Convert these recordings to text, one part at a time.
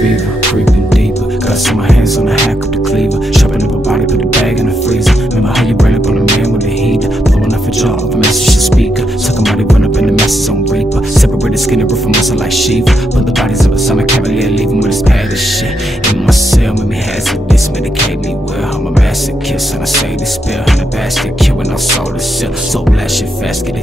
fever, creeping deeper. Some my hands on the hack of the cleaver. Chopping up a body, put a bag in the freezer. Remember how you ran up on a man with a heater. Blowing off a jaw of a message to speaker. Talking about it, run up in the messes on Reaper. Separated skin and roof from muscle like Sheeva. Put the bodies up beside my cavalier, leave him with his pad of shit. In my cell, make me hazardous, medicate me well. I'm a masochist, and I say this spell in the basket. Kill when I saw the seal. So blast shit fast, get a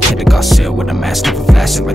to Garcelle with a mask for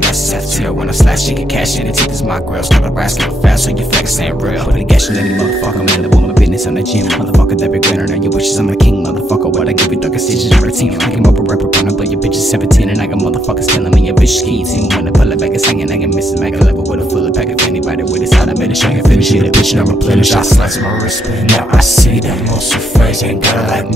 flashing. Relaxes have to tell when I slash, she can cash in. The teeth is my grill. Start a rascal fast, so you flex ain't real. Put a gash in any motherfucker, man. The woman business on the djinn. Motherfucker that be greater than your wishes. I'm the king, motherfucker. What I give you dark in routine. I came up a rapper, runner, but your bitch is 17. And I got motherfuckers telling me your bitch schemes. Even when I pull it back and singing, I can miss it. Make a level with a full pack of anybody with side. I better I can finish it. A bitch, and I replenish. I slice my wristband. Now I see that most of phrase ain't got like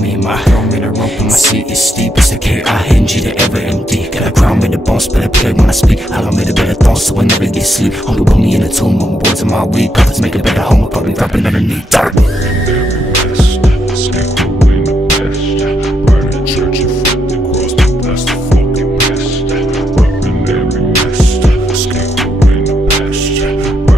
me. My me the rope, and my seat is steep. It's the K I N G to ever empty. Got crown with the but I play when I speak. I don't make a better thought, so I never get sleep. Only put me in the tomb, my words in my weed. Prophets make a better home, probably dropping underneath. Dark.